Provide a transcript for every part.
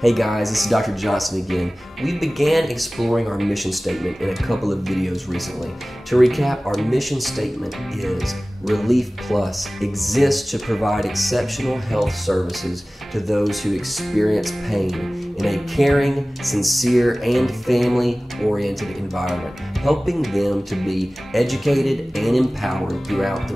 Hey guys, this is Dr. Johnston again. We began exploring our mission statement in a couple of videos recently. To recap, our mission statement is Relief Plus exists to provide exceptional health services to those who experience pain in a caring, sincere, and family oriented environment, helping them to be educated and empowered throughout the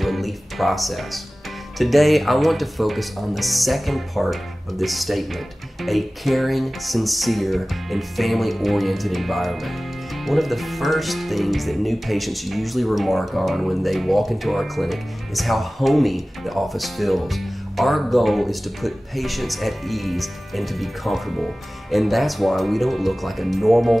relief process. Today, I want to focus on the second part of this statement a caring, sincere, and family oriented environment. One of the first things that new patients usually remark on when they walk into our clinic is how homey the office feels. Our goal is to put patients at ease and to be comfortable, and that's why we don't look like a normal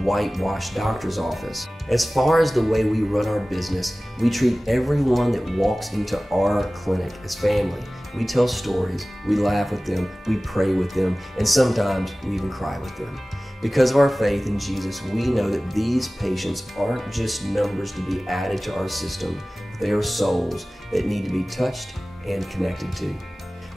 whitewashed doctor's office. As far as the way we run our business, we treat everyone that walks into our clinic as family. We tell stories, we laugh with them, we pray with them, and sometimes we even cry with them. Because of our faith in Jesus, we know that these patients aren't just numbers to be added to our system, they are souls that need to be touched and connected to.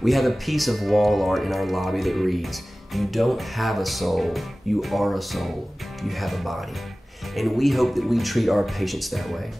We have a piece of wall art in our lobby that reads, You don't have a soul, you are a soul, you have a body. And we hope that we treat our patients that way.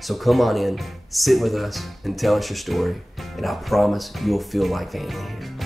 So come on in, sit with us, and tell us your story, and I promise you'll feel like family here.